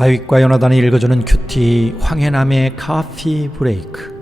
다윗과 요나단이 읽어주는 큐티 황해남의 카피 브레이크.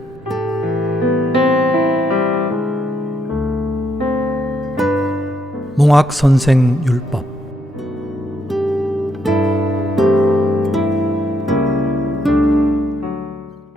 몽학 선생 율법.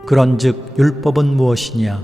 그런즉 율법은 무엇이냐?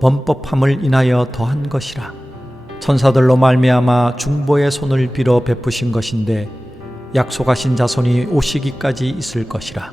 범법함을 인하여 더한 것이라. 천사들로 말미암아 중보의 손을 빌어 베푸신 것인데 약속하신 자손이 오시기까지 있을 것이라.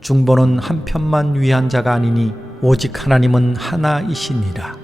중보는 한편만 위한 자가 아니니 오직 하나님은 하나이시니라.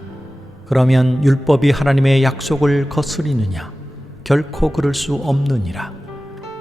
그러면 율법이 하나님의 약속을 거스리느냐? 결코 그럴 수 없느니라.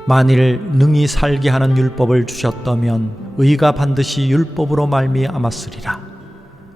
만일 능히 살게 하는 율법을 주셨다면 의가 반드시 율법으로 말미암았으리라.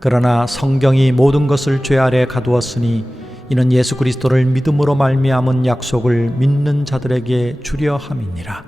그러나 성경이 모든 것을 죄 아래 가두었으니 이는 예수 그리스도를 믿음으로 말미암은 약속을 믿는 자들에게 주려 함이니라.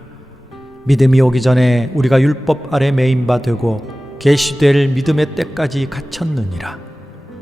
믿음이 오기 전에 우리가 율법 아래 매인 바 되고 계시될 믿음의 때까지 갇혔느니라.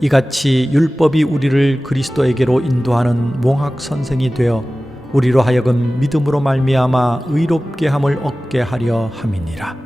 이같이 율법이 우리를 그리스도에게로 인도하는 몽학 선생이 되어 우리로 하여금 믿음으로 말미암아 의롭게 함을 얻게 하려 함이니라.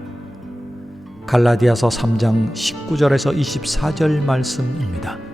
갈라디아서 3장 19절에서 24절 말씀입니다.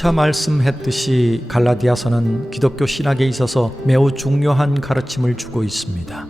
누차 말씀했듯이 갈라디아서는 기독교 신학에 있어서 매우 중요한 가르침을 주고 있습니다.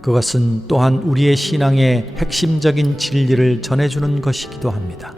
그것은 또한 우리의 신앙의 핵심적인 진리를 전해주는 것이기도 합니다.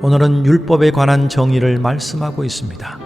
오늘은 율법에 관한 정의를 말씀하고 있습니다.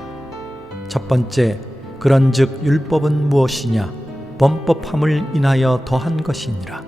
첫 번째, 그런 즉 율법은 무엇이냐? 범법함을 인하여 더한 것이니라.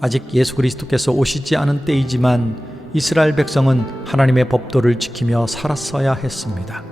아직 예수 그리스도께서 오시지 않은 때이지만 이스라엘 백성은 하나님의 법도를 지키며 살았어야 했습니다.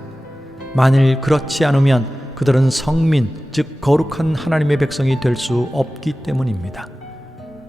만일 그렇지 않으면 그들은 성민, 즉 거룩한 하나님의 백성이 될 수 없기 때문입니다.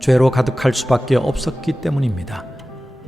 죄로 가득할 수밖에 없었기 때문입니다.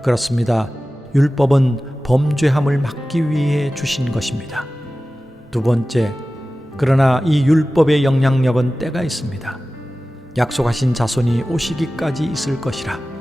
그렇습니다. 율법은 범죄함을 막기 위해 주신 것입니다. 두 번째, 그러나 이 율법의 영향력은 때가 있습니다. 약속하신 자손이 오시기까지 있을 것이라.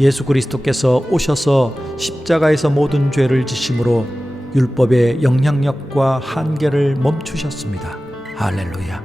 예수 그리스도께서 오셔서 십자가에서 모든 죄를 지심으로 율법의 영향력과 한계를 멈추셨습니다. 할렐루야.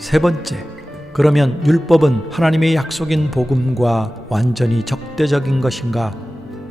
세 번째, 그러면 율법은 하나님의 약속인 복음과 완전히 적대적인 것인가?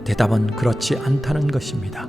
대답은 그렇지 않다는 것입니다.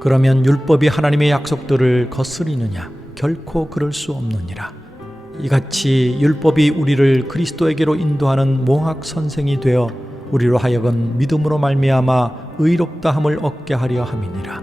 그러면 율법이 하나님의 약속들을 거스리느냐? 결코 그럴 수 없느니라. 이같이 율법이 우리를 그리스도에게로 인도하는 몽학 선생이 되어 우리로 하여금 믿음으로 말미암아 의롭다 함을 얻게 하려 함이니라.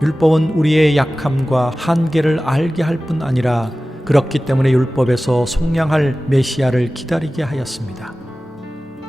율법은 우리의 약함과 한계를 알게 할 뿐 아니라 그렇기 때문에 율법에서 속량할 메시아를 기다리게 하였습니다.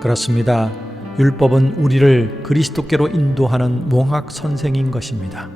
그렇습니다. 율법은 우리를 그리스도께로 인도하는 몽학 선생인 것입니다.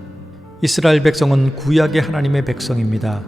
이스라엘 백성은 구약의 하나님의 백성입니다.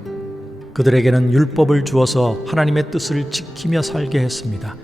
그들에게는 율법을 주어서 하나님의 뜻을 지키며 살게 했습니다.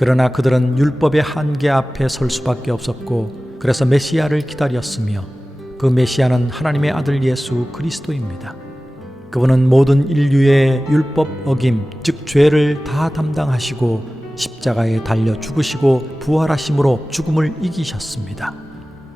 그러나 그들은 율법의 한계 앞에 설 수밖에 없었고 그래서 메시아를 기다렸으며 그 메시아는 하나님의 아들 예수 그리스도입니다. 그분은 모든 인류의 율법 어김, 즉 죄를 다 담당하시고 십자가에 달려 죽으시고 부활하심으로 죽음을 이기셨습니다.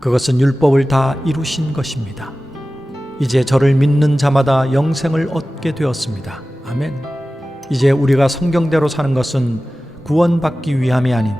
그것은 율법을 다 이루신 것입니다. 이제 저를 믿는 자마다 영생을 얻게 되었습니다. 아멘. 이제 우리가 성경대로 사는 것은 구원받기 위함이 아닌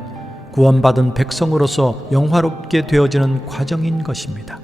구원받은 백성으로서 영화롭게 되어지는 과정인 것입니다.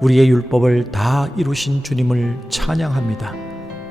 우리의 율법을 다 이루신 주님을 찬양합니다.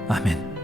아멘.